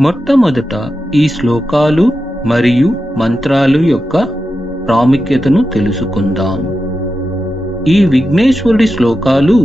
మొట్టమొదట ఈ శ్లోకాలు మరియు మంత్రాలు యొక్క ప్రాముఖ్యతను తెలుసుకుందాం. ఈ విఘ్నేశ్వరుడి శ్లోకాలు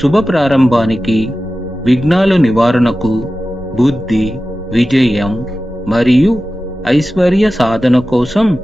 శుభ ప్రారంభానికి విఘ్నాల నివారణకు బుద్ధి విజయం మరియు ఐశ్వర్య సాధన కోసం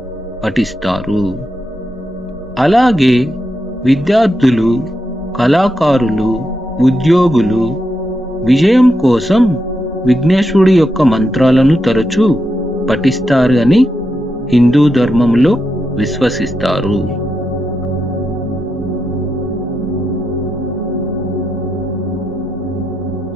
పఠిస్తారు. అలాగే విద్యార్థులు కళాకారులు ఉద్యోగులు విజయం కోసం విఘ్నేశ్వరుడి యొక్క మంత్రాలను తరచూ పఠిస్తారు అని హిందూ ధర్మంలో విశ్వసిస్తారు.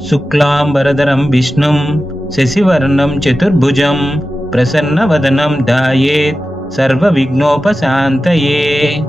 శుక్లాంబరధరం విష్ణుం శశివర్ణం చతుర్భుజం ప్రసన్నవదనం ధాయేత్ సర్వ విఘ్నోపశాంతయే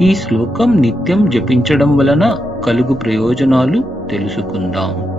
ఈ శ్లోకం నిత్యం జపించడం వలన కలుగు ప్రయోజనాలు తెలుసుకుందాం.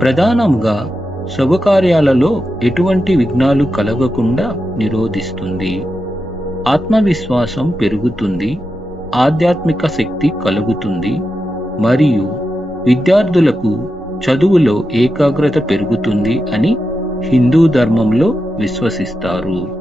ప్రధానంగా శుభకార్యాలలో ఎటువంటి విఘ్నాలు కలగకుండా నిరోధిస్తుంది. ఆత్మవిశ్వాసం పెరుగుతుంది. ఆధ్యాత్మిక శక్తి కలుగుతుంది. మరియు విద్యార్థులకు చదువులో ఏకాగ్రత పెరుగుతుంది అని హిందూ ధర్మంలో విశ్వసిస్తారు.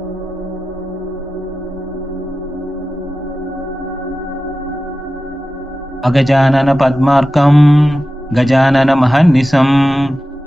అగజానన పద్మార్కం. గజానన మహర్నిశం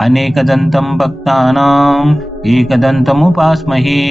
అనేకదంతం భక్తానాం ఏకదంతముపాస్మహే.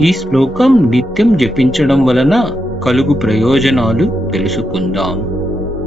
ఈ శ్లోకం నిత్యం జపించడం వలన కలుగు ప్రయోజనాలు తెలుసుకుందాం.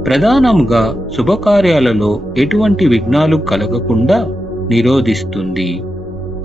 ప్రధానంగా శుభకార్యాలలో ఎటువంటి విఘ్నాలు కలగకుండా నిరోధిస్తుంది.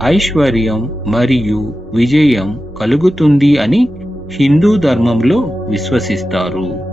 ఐశ్వర్యం మరియు విజయం కలుగుతుంది అని హిందూ ధర్మంలో విశ్వసిస్తారు.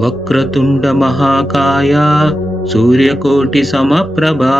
వక్రతుండ మహాకాయ సూర్యకోటి సమప్రభా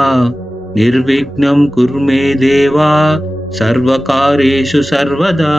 నిర్విఘ్నం కుర్మే దేవా సర్వకారేషు సర్వదా.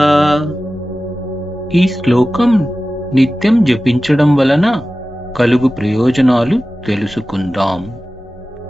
ఈ శ్లోకం నిత్యం జపించడం వలన కలుగు ప్రయోజనాలు తెలుసుకుందాం.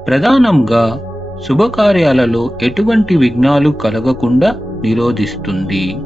ప్రధానంగా శుభకార్యాలలో ఎటువంటి విఘ్నాలు కలగకుండా నిరోధిస్తుంది.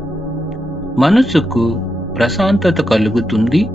మనసుకు ప్రశాంతత కలుగుతుంది.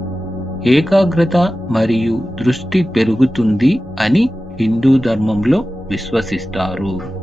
ఏకాగ్రత మరియు దృష్టి పెరుగుతుంది అని హిందూ ధర్మంలో విశ్వసిస్తారు.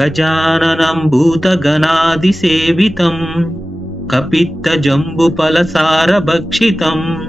గజాననం భూతగణాదిసేవితం కపిత్త జంబుఫలసార భక్షితం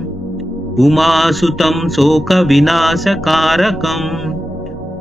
ఉమాసుతం శోక వినాశకారకం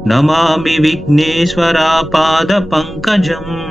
నమామి విఘ్నేశ్వరాపాద పంకజం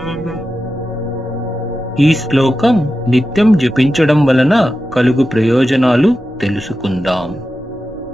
ఈ శ్లోకం నిత్యం జపించడం వలన కలుగు ప్రయోజనాలు తెలుసుకుందాం.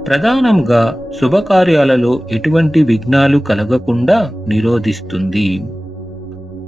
ప్రధానంగా శుభకార్యాలలో ఎటువంటి విఘ్నాలు కలగకుండా నిరోధిస్తుంది.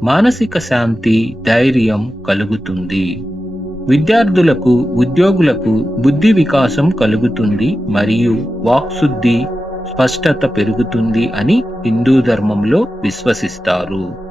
మానసిక శాంతి ధైర్యం కలుగుతుంది. విద్యార్థులకు ఉద్యోగులకు బుద్ధి వికాసం కలుగుతుంది మరియు వాక్శుద్ధి స్పష్టత పెరుగుతుంది అని హిందూ ధర్మంలో విశ్వసిస్తారు.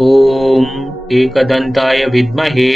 ఓం ఏకదంతాయ విద్మహే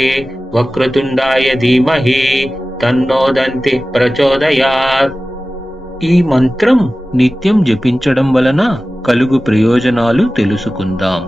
వక్రతుండాయ ధీమహి తన్నోదంతి ప్రచోదయాత్ ఈ మంత్రం నిత్యం జపించడం వలన కలుగు ప్రయోజనాలు తెలుసుకుందాం.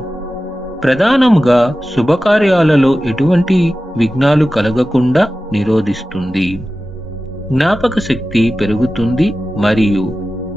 ప్రధానంగా శుభకార్యాలలో ఎటువంటి విఘ్నాలు కలగకుండా నిరోధిస్తుంది. జ్ఞాపక శక్తి పెరుగుతుంది మరియు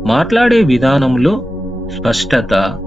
మాట్లాడే విధానంలో స్పష్టత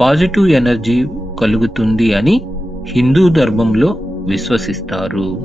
పాజిటివ్ ఎనర్జీ కలుగుతుంది అని హిందూ ధర్మంలో విశ్వసిస్తారు.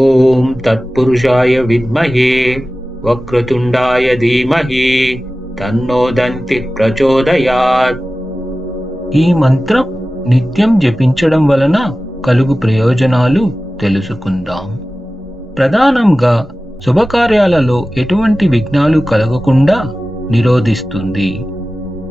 ఓం తత్పురుషాయ విద్మహే వక్రతుండాయ ధీమహి తన్నోదంతి ప్రచోదయాత్. ఈ మంత్రం నిత్యం జపించడం వలన కలుగు ప్రయోజనాలు తెలుసుకుందాం. ప్రధానంగా శుభకార్యాలలో ఎటువంటి విఘ్నాలు కలగకుండా నిరోధిస్తుంది.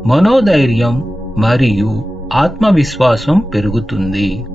మనోధైర్యం మరియు ఆత్మవిశ్వాసం పెరుగుతుంది.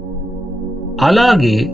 అలాగే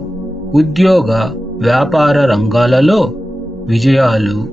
ఉద్యోగ వ్యాపార రంగాలలో విజయాలు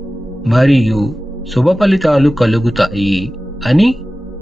మరియు శుభ ఫలితాలు కలుగుతాయి అని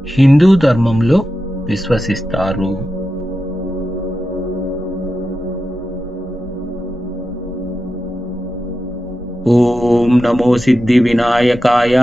హిందూ ధర్మంలో విశ్వసిస్తారు. ఓం నమో సిద్ధి వినాయకాయ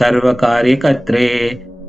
సర్వకార్యకర్త్రే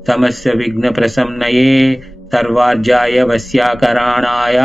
సమస్య విఘ్న ప్రసన్నయే సర్వార్జాయ వశ్యాకరాణాయ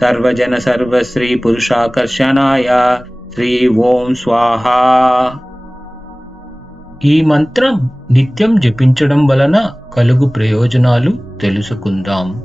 సర్వజన సర్వశ్రీ పురుషాకర్షణాయ శ్రీ ఓం స్వాహ ఈ మంత్రం నిత్యం జపించడం వలన కలుగు ప్రయోజనాలు తెలుసుకుందాం.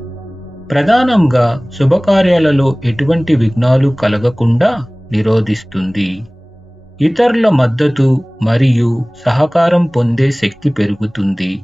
ప్రధానంగా శుభకార్యాలలో ఎటువంటి విఘ్నాలు కలగకుండా నిరోధిస్తుంది. ఇతరుల మద్దతు మరియు సహకారం పొందే శక్తి పెరుగుతుంది.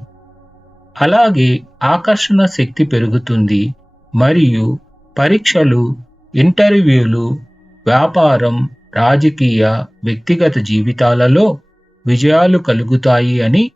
అలాగే ఆకర్షణ శక్తి పెరుగుతుంది. మరియు పరీక్షలు ఇంటర్వ్యూలు వ్యాపారం రాజకీయ వ్యక్తిగత జీవితాలలో విజయాలు కలుగుతాయి అని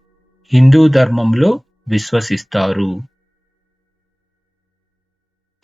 హిందూ ధర్మంలో విశ్వసిస్తారు.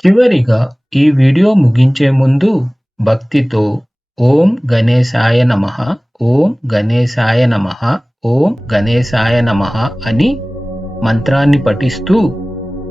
చివరిగా ఈ వీడియో ముగించే ముందు భక్తితో ఓం గణేశాయ నమ ఓం గణేశాయ నమ ఓం గణేశాయ నమ అని మంత్రాన్ని పఠిస్తూ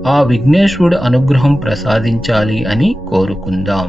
ఆ విఘ్నేశ్వరుడు అనుగ్రహం ప్రసాదించాలి అని కోరుకుందాం.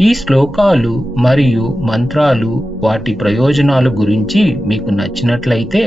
ఈ శ్లోకాలు మరియు మంత్రాలు వాటి ప్రయోజనాలు గురించి మీకు నచ్చినట్లయితే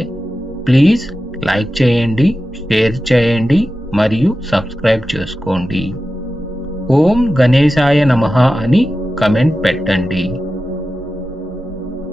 ప్లీజ్ లైక్ చేయండి షేర్ చేయండి మరియు సబ్స్క్రైబ్ చేసుకోండి. ఓం గణేశాయ నమః అని కమెంట్ పెట్టండి.